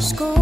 underscore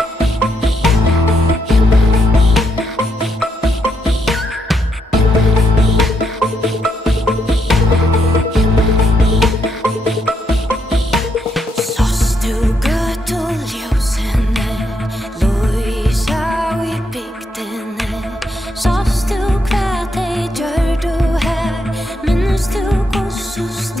Sást du hva det gjør du her? Minnes du hva så